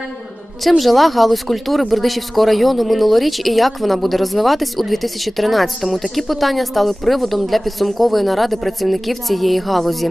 Дай Чим жила галузь культури Бердичівського району минулоріч і як вона буде розвиватись у 2013-му? Такі питання стали приводом для підсумкової наради працівників цієї галузі.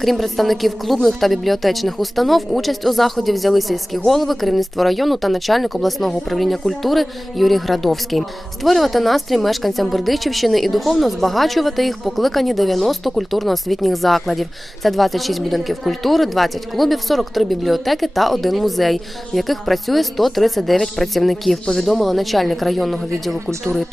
Крім представників клубних та бібліотечних установ, участь у заході взяли сільські голови, керівництво району та начальник обласного управління культури Юрій Градовський. Створювати настрій мешканцям Бердичівщини і духовно збагачувати їх покликані 90 культурно-освітніх закладів. Це 26 будинків культури, 20 клубів, 43 бібліотеки та один музей, в яких працює 139 працівників. Повідомила начальник районного відділу культури і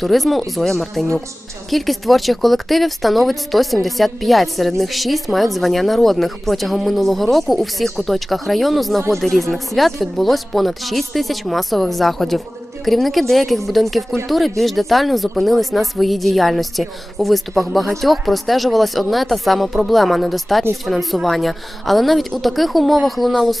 туризму Зоя Мартинюк. Кількість творчих колективів становить 175, серед них 6 мають звання народних. Протягом минулого року у всіх куточках району з нагоди різних свят відбулось понад 6 тисяч масових заходів. Керівники деяких будинків культури більш детально зупинились на своїй діяльності. У виступах багатьох простежувалась одна та сама проблема недостатність фінансування. Але навіть у таких умовах лунало з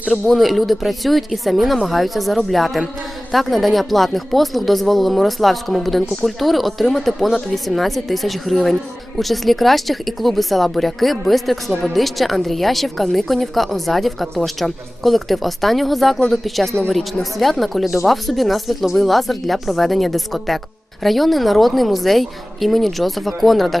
трибуни люди працюють і самі намагаються заробляти. Так, надання платних послуг дозволило Мирославському будинку культури отримати понад 18 тисяч гривень. У числі кращих і клуби села Буряки, Бистрик, Слободище, Андріящівка, Никонівка, Озадівка тощо. Колектив останнього закладу під час новорічних свят наколядував собі на світловий лазер для проведення дискотек. Районний народний музей імені Джозефа Конрада,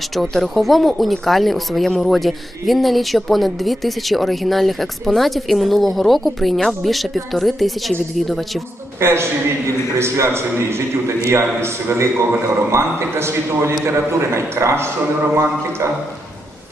що у Тереховому унікальний у своєму роді. Він налічує понад дві тисячі оригінальних експонатів і минулого року прийняв більше півтори тисячі відвідувачів. Перший відділ присвячений життю та діяльності великого неоромантика світової літератури, найкращого неоромантика,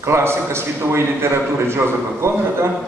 класика світової літератури Джозефа Конрада.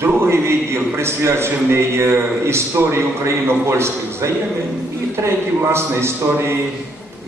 Другий відділ присвячений е, історії україно-польських взаємин. І третій, власне, історії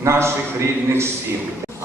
наших рідних сіл.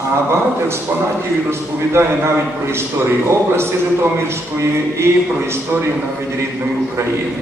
А багато експонатів розповідає навіть про історію області Житомирської і про історію навіть рідної України.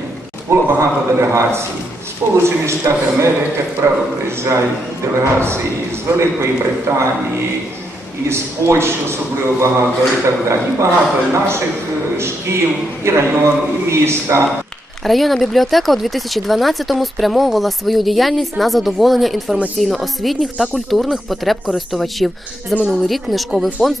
Було багато делегацій. Сполучені Штати Америки, як правило, приїжджають делегації з Великої Британії, і з Польщі особливо багато, і так далі. Багато наших е, шкіл, і району, і міста. Районна бібліотека у 2012-му спрямовувала свою діяльність на задоволення інформаційно-освітніх та культурних потреб користувачів. За минулий рік книжковий фонд з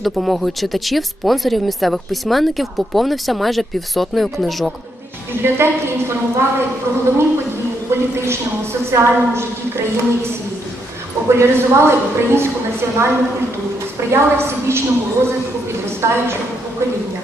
допомогою читачів, спонсорів місцевих письменників поповнився майже півсотнею книжок. Бібліотеки інформували про головні події у політичному, соціальному житті країни і світу, популяризували українську національну культуру, сприяли всебічному розвитку підростаючого покоління.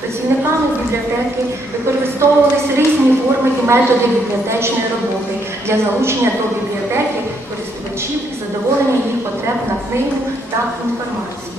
Працівниками бібліотеки використовувалися різні форми і методи бібліотечної роботи для залучення до бібліотеки користувачів і задоволення їх потреб на книгу та інформацію.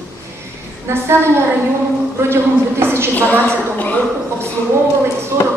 Населення району протягом 2012 року обслуговували 40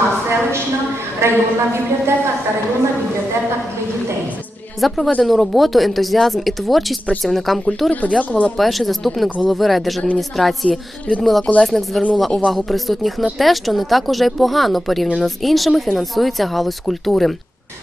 одна селищна, районна бібліотека та районна бібліотека для дітей. За проведену роботу, ентузіазм і творчість працівникам культури подякувала перший заступник голови райдержадміністрації. Людмила Колесник звернула увагу присутніх на те, що не так уже й погано порівняно з іншими фінансується галузь культури.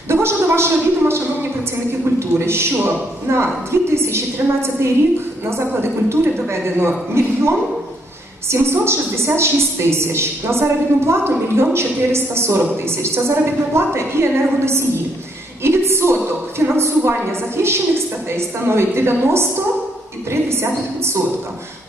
Довожу до вашого відома, шановні працівники культури, що на 2013 рік на заклади культури доведено мільйон 766 тисяч, на заробітну плату мільйон 440 тисяч. Це заробітна плата і енергоносії. І відсоток фінансування захищених статей становить 90,3%.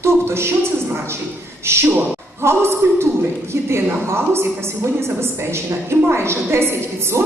Тобто, що це значить? Що галузь культури єдина галузь, яка сьогодні забезпечена, і майже 10%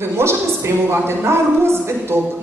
ви можете спрямувати на розвиток.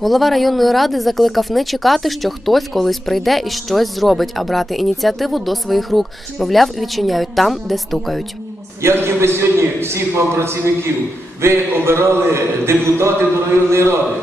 Голова районної ради закликав не чекати, що хтось колись прийде і щось зробить, а брати ініціативу до своїх рук. Мовляв, відчиняють там, де стукають. Я хотів би сьогодні всіх вам працівників. Ви обирали депутатів до районної ради,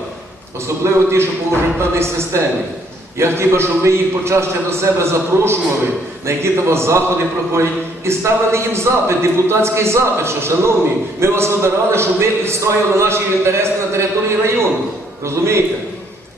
особливо ті, що по мажоритарній системі. Я хотів би, щоб ви їх почаще до себе запрошували, на які у вас заходи проходять, і ставили їм запит, депутатський запит, що, шановні, ми вас обирали, щоб ви відстояли наші інтереси на території району. Розумієте?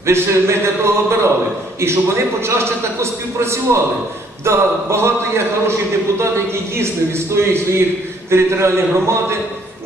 Ви ж ми для того обирали. І щоб вони почаще також співпрацювали. Да, багато є хороших депутатів, які дійсно відстоюють своїх територіальні громади,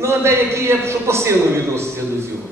ну а деякі є, що пасивно відносяться до цього.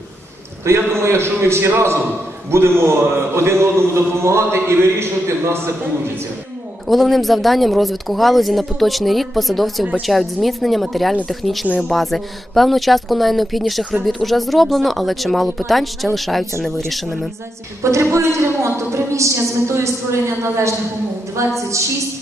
То я думаю, якщо ми всі разом будемо е, один одному допомагати і вирішувати, в нас це вийде. Головним завданням розвитку галузі на поточний рік посадовці вбачають зміцнення матеріально-технічної бази. Певну частку найнеобхідніших робіт уже зроблено, але чимало питань ще лишаються невирішеними. Потребують ремонту приміщення з метою створення належних умов 26,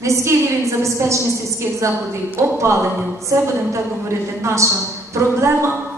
низький рівень забезпечення сільських заходів, опалення. Це будемо так говорити, наша проблема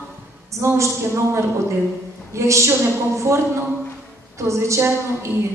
знову ж таки номер один. Якщо не комфортно, то звичайно і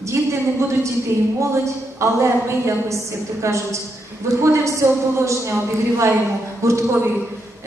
діти не будуть йти, і молодь, але ми якось, як то кажуть, виходимо з цього положення, обігріваємо гурткові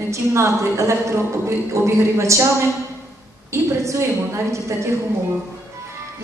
е, кімнати електрообігрівачами і працюємо навіть і в таких умовах.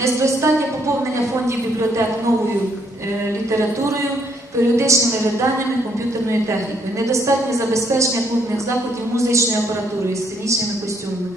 Недостатнє поповнення фондів бібліотек новою е, літературою, періодичними виданнями комп'ютерної техніки, недостатнє забезпечення клубних заходів музичною апаратурою, сценічними костюмами,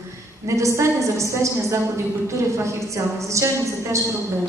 недостатнє забезпечення заходів культури фахівцями. Звичайно, це теж проблема.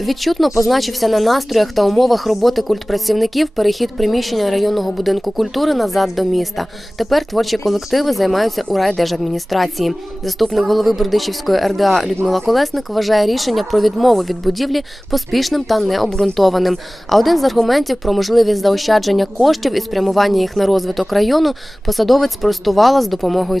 Відчутно позначився на настроях та умовах роботи культпрацівників перехід приміщення районного будинку культури назад до міста. Тепер творчі колективи займаються у райдержадміністрації. Заступник голови Бердичівської РДА Людмила Колесник вважає рішення про відмову від будівлі поспішним та необґрунтованим. А один з аргументів про можливість заощадження коштів і спрямування їх на розвиток району посадовець спростувала з допомогою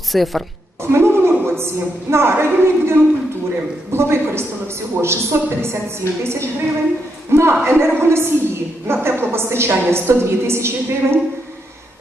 цифр. В минулому році на районний будинок культури було використано всього 657 тисяч гривень, на енергоносії на теплопостачання 102 тисячі гривень,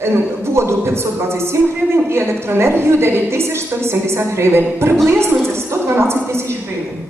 е, воду 527 гривень і електроенергію 9 тисяч 180 гривень. Приблизно це 112 тисяч гривень.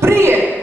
При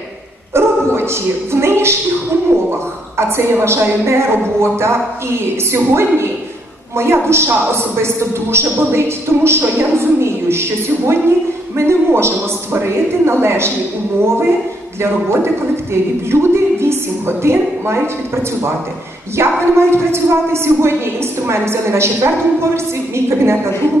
роботі в нинішніх умовах, а це я вважаю не робота, і сьогодні моя душа особисто дуже болить, тому що я розумію, що сьогодні ми не можемо створити належні умови для роботи колективів. Люди 8 годин мають відпрацювати. Як вони мають працювати сьогодні? Інструмент взяли на четвертому поверсі, мій кабінет на другому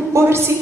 поверсі,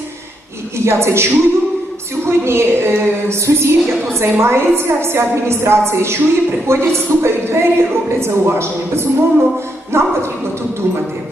і, і я це чую. Сьогодні е, сусід, як тут займається, вся адміністрація чує, приходять, стукають двері, роблять зауваження. Безумовно, нам потрібно тут думати.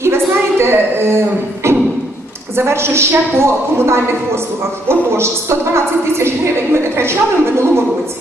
І ви знаєте, е, завершу ще по комунальних послугах. Отож, 112 тисяч гривень ми витрачали в минулому році.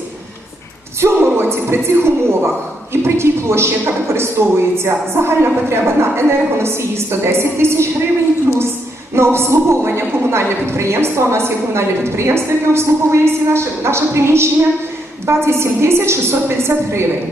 В цьому році при цих умовах і при тій площі, яка використовується, загальна потреба на енергоносії 110 тисяч гривень плюс на обслуговування комунального підприємства. У нас є комунальне підприємство, яке обслуговує всі наше, наше приміщення 27 тисяч 650 гривень.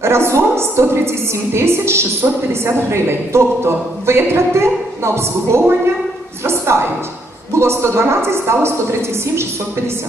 Разом 137 тисяч 650 гривень. Тобто витрати на обслуговування зростають. Було 112, стало 137 650.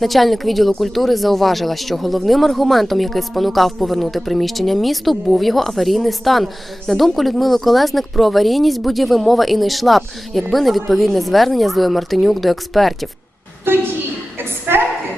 Начальник відділу культури зауважила, що головним аргументом, який спонукав повернути приміщення місту, був його аварійний стан. На думку Людмили Колесник, про аварійність будівлі мова і не йшла б, якби не відповідне звернення Зої Мартинюк до експертів. Тоді експерти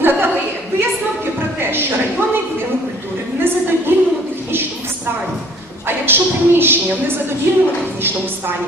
надали висновки про те, що районний будинок культури в незадовільному технічному стані. А якщо приміщення в незадовільному технічному стані,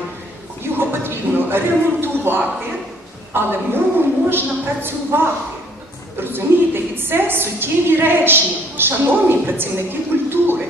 його потрібно ремонтувати, але в ньому можна працювати. Розумієте, і це суттєві речі, шановні працівники культури.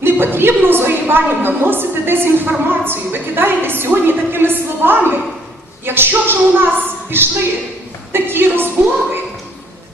Не потрібно Зої Іванівна вносити дезінформацію. Ви кидаєте сьогодні такими словами. Якщо вже у нас пішли такі розмови,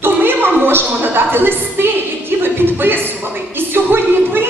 то ми вам можемо надати листи, які ви підписували. І сьогодні ви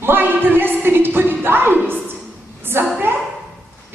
маєте нести відповідальність за те, в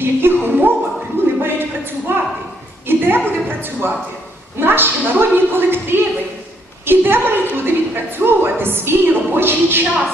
яких умовах люди мають працювати. І де буде працювати наші народні колективи, і де мають люди відпрацьовувати свій робочий час.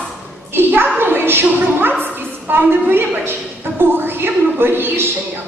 І я думаю, що громадськість вам не вибачить такого хибного рішення.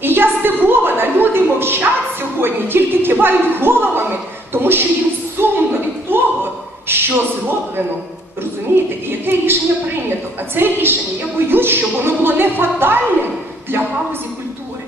І я здивована, люди мовчать сьогодні, тільки кивають головами, тому що їм сумно від того, що зроблено. Розумієте, і яке рішення прийнято. А це рішення, я боюсь, що воно було не фатальним для галузі культури.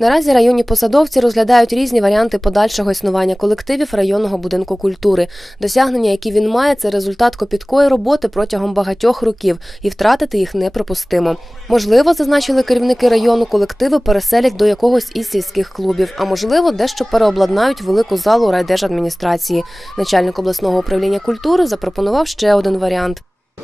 Наразі районні посадовці розглядають різні варіанти подальшого існування колективів районного будинку культури. Досягнення, які він має, це результат копіткої роботи протягом багатьох років, і втратити їх неприпустимо. Можливо, зазначили керівники району, колективи переселять до якогось із сільських клубів, а можливо, дещо переобладнають велику залу райдержадміністрації. Начальник обласного управління культури запропонував ще один варіант.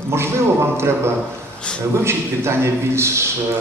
Можливо, вам треба е, вивчити питання більш, е,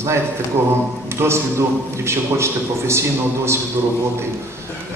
знаєте, такого досвіду, якщо хочете, професійного досвіду роботи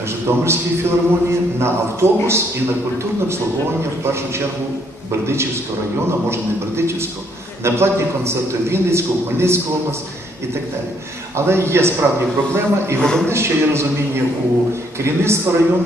е, Житомирської філармонії на автобус і на культурне обслуговування в першу чергу Бердичівського району, може не Бердичівського, на платні концерти в Вінницьку, в Хмельницьку область і так далі. Але є справді проблема, і головне, що є розуміння у керівництва району,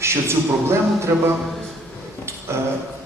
що цю проблему треба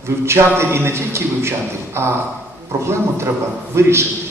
вивчати і не тільки вивчати, а проблему треба вирішити.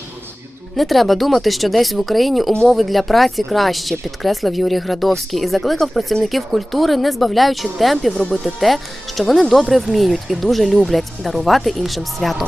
Не треба думати, що десь в Україні умови для праці краще, підкреслив Юрій Градовський і закликав працівників культури, не збавляючи темпів, робити те, що вони добре вміють і дуже люблять дарувати іншим свято.